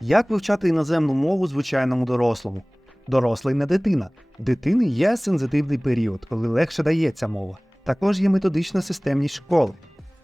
Як вивчати іноземну мову звичайному дорослому? Дорослий не дитина. Дитини є сензитивний період, коли легше дається мова. Також є методична системність школи.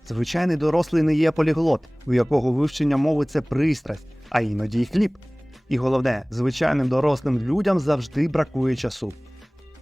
Звичайний дорослий не є поліглот, у якого вивчення мови це пристрасть, а іноді й хліб. І головне, звичайним дорослим людям завжди бракує часу.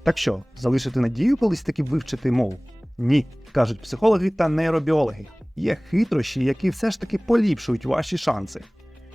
Так що, залишити надію колись таки вивчити мову? Ні, кажуть психологи та нейробіологи. Є хитрощі, які все ж таки поліпшують ваші шанси.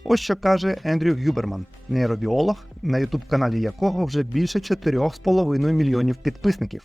Ось що каже Ендрю Гюберман, нейробіолог, на ютуб-каналі якого вже більше 4,5 мільйонів підписників.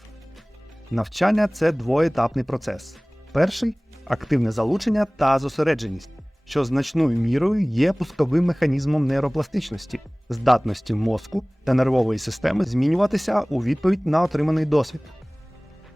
Навчання це двоетапний процес. Перший активне залучення та зосередженість, що значною мірою є пусковим механізмом нейропластичності, здатності мозку та нервової системи змінюватися у відповідь на отриманий досвід.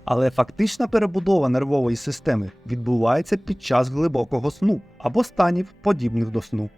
Але фактична перебудова нервової системи відбувається під час глибокого сну або станів, подібних до сну.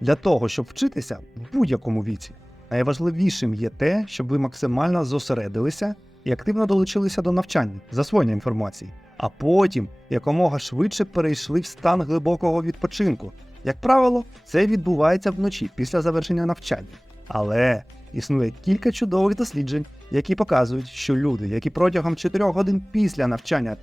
Для того, щоб вчитися в будь-якому віці, найважливішим є те, щоб ви максимально зосередилися і активно долучилися до навчання, засвоєння інформації, а потім якомога швидше перейшли в стан глибокого відпочинку. Як правило, це відбувається вночі після завершення навчання. Але існує кілька чудових досліджень, які показують, що люди, які протягом 4 годин після навчання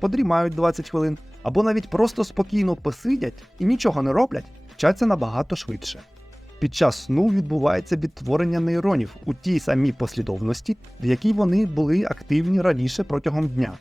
подрімають 20 хвилин, або навіть просто спокійно посидять і нічого не роблять, вчаться набагато швидше. Під час сну відбувається відтворення нейронів у тій самій послідовності, в якій вони були активні раніше протягом дня.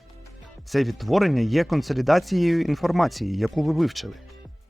Це відтворення є консолідацією інформації, яку ви вивчили.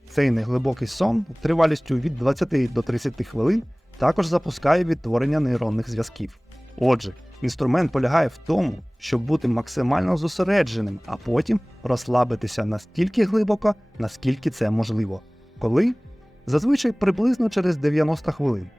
Цей неглибокий сон тривалістю від 20 до 30 хвилин також запускає відтворення нейронних зв'язків. Отже, інструмент полягає в тому, щоб бути максимально зосередженим, а потім розслабитися настільки глибоко, наскільки це можливо. Коли? Зазвичай приблизно через 90 хвилин.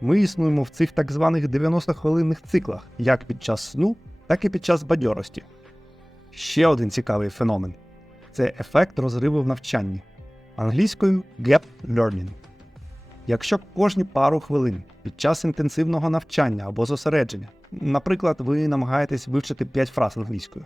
Ми існуємо в цих так званих 90-хвилинних циклах, як під час сну, так і під час бадьорості. Ще один цікавий феномен це ефект розриву в навчанні, англійською gap learning. Якщо кожні пару хвилин під час інтенсивного навчання або зосередження, наприклад, ви намагаєтесь вивчити 5 фраз англійською,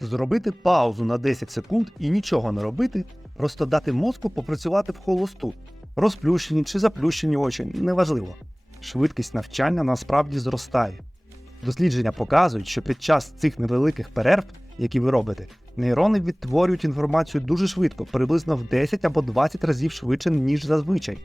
зробити паузу на 10 секунд і нічого не робити, просто дати мозку попрацювати в холосту, розплющені чи заплющені очі, неважливо. Швидкість навчання насправді зростає. Дослідження показують, що під час цих невеликих перерв, які ви робите, нейрони відтворюють інформацію дуже швидко, приблизно в 10 або 20 разів швидше, ніж зазвичай.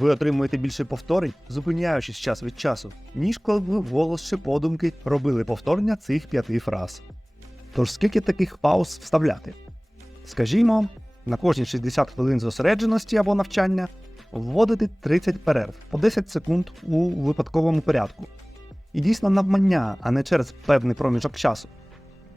Ви отримуєте більше повторень, зупиняючись час від часу, ніж коли ви вголос чи подумки робили повторення цих п'яти фраз. Тож скільки таких пауз вставляти? Скажімо, на кожні 60 хвилин зосередженості або навчання вводити 30 перерв по 10 секунд у випадковому порядку. І дійсно навмання, а не через певний проміжок часу.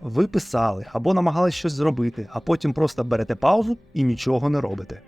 Ви писали або намагались щось зробити, а потім просто берете паузу і нічого не робите.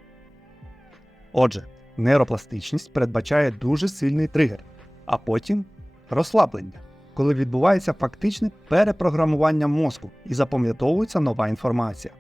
Отже, нейропластичність передбачає дуже сильний тригер, а потім розслаблення, коли відбувається фактичне перепрограмування мозку і запам'ятовується нова інформація.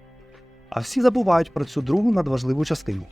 А всі забувають про цю другу надважливу частину.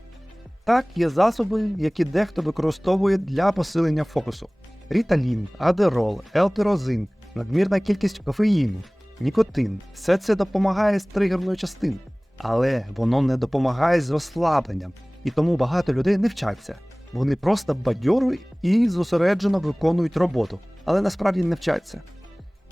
Так, є засоби, які дехто використовує для посилення фокусу: ріталін, адерол, елпірозин, надмірна кількість кофеїну, нікотин все це допомагає з тригерною частиною, але воно не допомагає з розслабленням, і тому багато людей не вчаться. Вони просто бадьоро і зосереджено виконують роботу, але насправді не вчаться.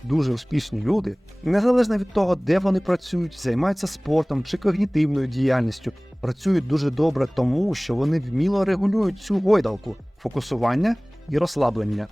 Дуже успішні люди, незалежно від того, де вони працюють, займаються спортом чи когнітивною діяльністю, працюють дуже добре тому, що вони вміло регулюють цю гойдалку фокусування і розслаблення.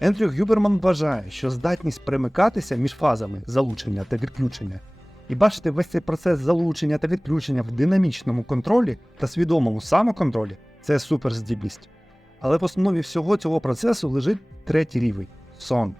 Ендрю Гюберман вважає, що здатність перемикатися між фазами залучення та відключення і бачити весь цей процес залучення та відключення в динамічному контролі та свідомому самоконтролі це суперздібність. Але в основі всього цього процесу лежить третій рівень сон.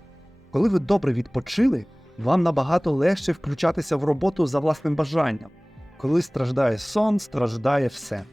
Коли ви добре відпочили, вам набагато легше включатися в роботу за власним бажанням. Коли страждає сон, страждає все.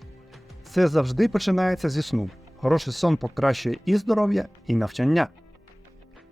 Це завжди починається зі сну. Хороший сон покращує і здоров'я, і навчання.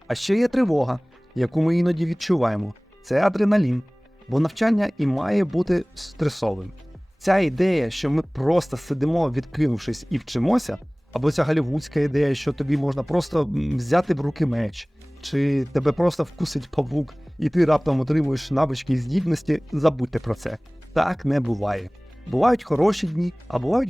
А ще є тривога, яку ми іноді відчуваємо. Це адреналін, бо навчання і має бути стресовим. Ця ідея, що ми просто сидимо, відкинувшись і вчимося, або ця голівудська ідея, що тобі можна просто взяти в руки меч, чи тебе просто вкусить павук, і ти раптом отримуєш навички і здібності, забудьте про це. Так не буває. Бувають хороші дні, а бувають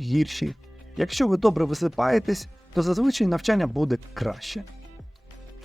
гірші. Якщо ви добре висипаєтесь, то зазвичай навчання буде краще.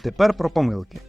Тепер про помилки.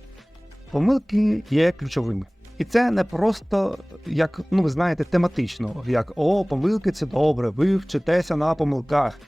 Помилки є ключовими. І це не просто як, ну ви знаєте, тематично, як о, помилки це добре, ви вчитеся на помилках.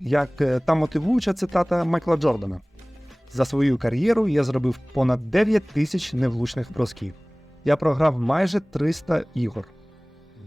Як е, та мотивуюча цитата Майкла Джордана. За свою кар'єру я зробив понад 9 тисяч невлучних бросків. Я програв майже 300 ігор.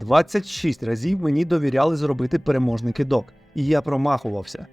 26 разів мені довіряли зробити переможний кидок, і я промахувався.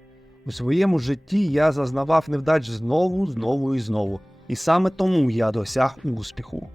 У своєму житті я зазнавав невдач знову, знову і знову. І саме тому я досяг успіху.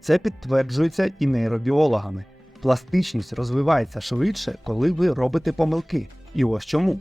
Це підтверджується і нейробіологами. Пластичність розвивається швидше, коли ви робите помилки. І ось чому.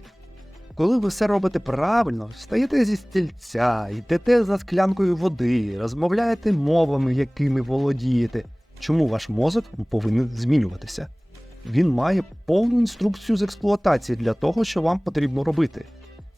Коли ви все робите правильно, встаєте зі стільця, йдете за склянкою води, розмовляєте мовами, якими володієте. Чому ваш мозок повинен змінюватися? Він має повну інструкцію з експлуатації для того, що вам потрібно робити.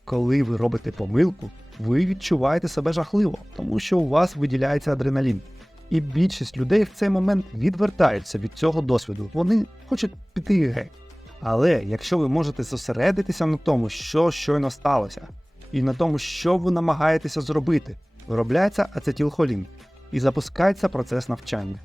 Коли ви робите помилку, ви відчуваєте себе жахливо, тому що у вас виділяється адреналін. І більшість людей в цей момент відвертаються від цього досвіду. Вони хочуть піти геть. Але якщо ви можете зосередитися на тому, що щойно сталося, і на тому, що ви намагаєтеся зробити, виробляється ацетилхолін і запускається процес навчання.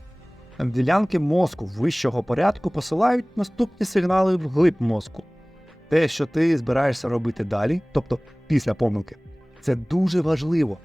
Ділянки мозку вищого порядку посилають наступні сигнали в глиб мозку. Те, що ти збираєшся робити далі, тобто після помилки, це дуже важливо.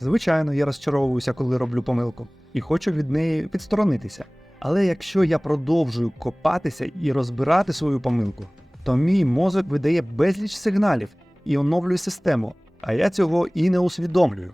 Звичайно, я розчаровуюся, коли роблю помилку, і хочу від неї відсторонитися. Але якщо я продовжую копатися і розбирати свою помилку, то мій мозок видає безліч сигналів і оновлює систему, а я цього і не усвідомлюю.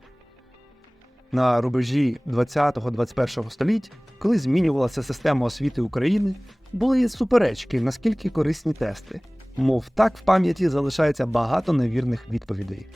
На рубежі 20-21 століть, коли змінювалася система освіти України, були суперечки, наскільки корисні тести. Мов так в пам'яті залишається багато невірних відповідей.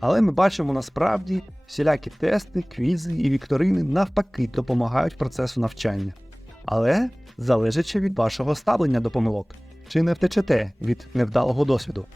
Але ми бачимо насправді всілякі тести, квізи і вікторини навпаки допомагають процесу навчання. Але залежить ще від вашого ставлення до помилок, чи не втечете від невдалого досвіду.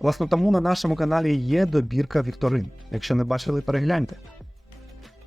Власне, тому на нашому каналі є добірка вікторин. Якщо не бачили, перегляньте.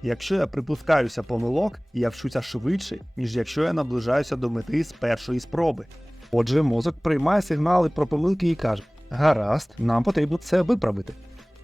Якщо я припускаюся помилок, я вчуся швидше, ніж якщо я наближаюся до мети з першої спроби. Отже, мозок приймає сигнали про помилки і каже: гаразд, нам потрібно це виправити.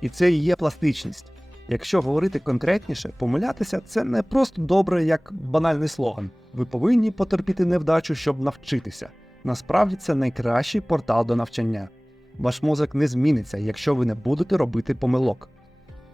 І це і є пластичність. Якщо говорити конкретніше, помилятися це не просто добре як банальний слоган. Ви повинні потерпіти невдачу, щоб навчитися. Насправді це найкращий портал до навчання. Ваш мозок не зміниться, якщо ви не будете робити помилок.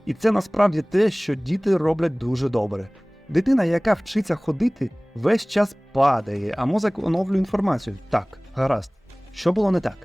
І це насправді те, що діти роблять дуже добре. Дитина, яка вчиться ходити, весь час падає, а мозок оновлює інформацію. Так, гаразд. Що було не так?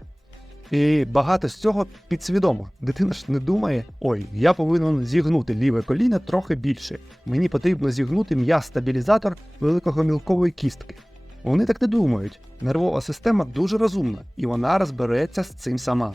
І багато з цього підсвідомо. Дитина ж не думає, ой, я повинен зігнути ліве коліно трохи більше. Мені потрібно зігнути м'яз-стабілізатор великогомілкової кістки. Вони так не думають. Нервова система дуже розумна, і вона розбереться з цим сама.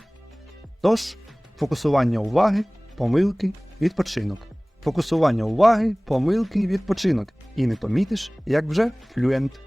Тож, фокусування уваги, помилки, відпочинок. Фокусування уваги, помилки, відпочинок. І не помітиш, як вже флюент.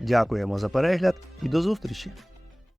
Дякуємо за перегляд і до зустрічі!